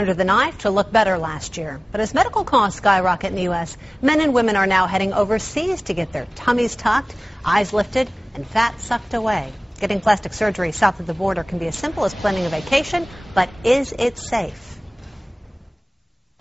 under the knife to look better last year. But as medical costs skyrocket in the U.S., men and women are now heading overseas to get their tummies tucked, eyes lifted, and fat sucked away. Getting plastic surgery south of the border can be as simple as planning a vacation, but is it safe?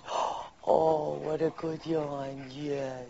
Oh, what a good yawn, yes.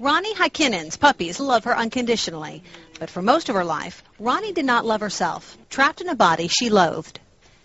Ronnie Hakinen's puppies love her unconditionally. But for most of her life, Ronnie did not love herself, trapped in a body she loathed.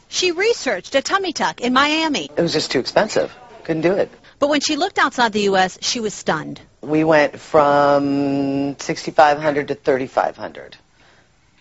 She researched a tummy tuck in Miami. It was just too expensive. Couldn't do it. But when she looked outside the U.S., she was stunned. We went from 6500 to 3500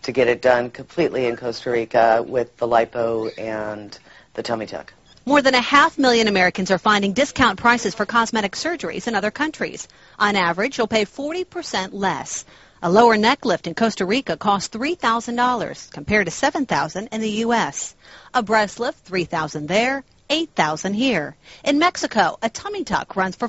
to get it done completely in Costa Rica with the lipo and the tummy tuck. More than a half million Americans are finding discount prices for cosmetic surgeries in other countries. On average, you'll pay 40% less. A lower neck lift in Costa Rica costs $3,000 compared to $7,000 in the U.S. A breast lift, $3,000 there, $8,000 here. In Mexico, a tummy tuck runs for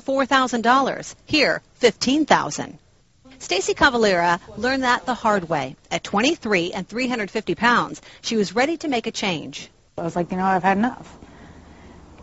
$4,000. Here, $15,000. Stacy Cavalera learned that the hard way. At 23 and 350 pounds, she was ready to make a change. I was like, you know, I've had enough.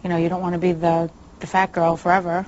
You know, you don't want to be the, the fat girl forever.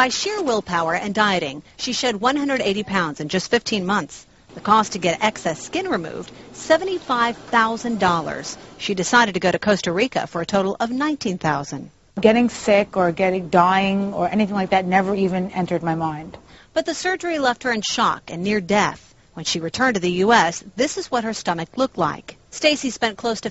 By sheer willpower and dieting, she shed 180 pounds in just 15 months. The cost to get excess skin removed, $75,000. She decided to go to Costa Rica for a total of 19,000. Getting sick or getting dying or anything like that never even entered my mind. But the surgery left her in shock and near death. When she returned to the U.S., this is what her stomach looked like. Stacy spent close to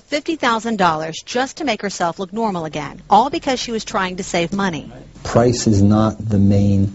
$50,000 just to make herself look normal again, all because she was trying to save money. Price is not the main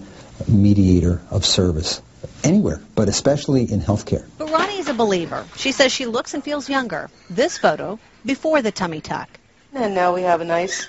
mediator of service anywhere, but especially in healthcare. But Ronnie is a believer. She says she looks and feels younger. This photo before the tummy tuck. And now we have a nice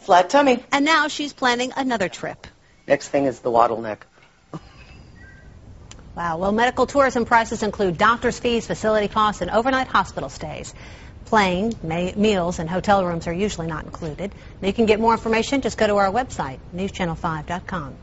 flat tummy. And now she's planning another trip. Next thing is the wattle neck. Wow. Well, medical tourism prices include doctor's fees, facility costs, and overnight hospital stays. Plane, meals, and hotel rooms are usually not included. You can get more information. Just go to our website, newschannel5.com.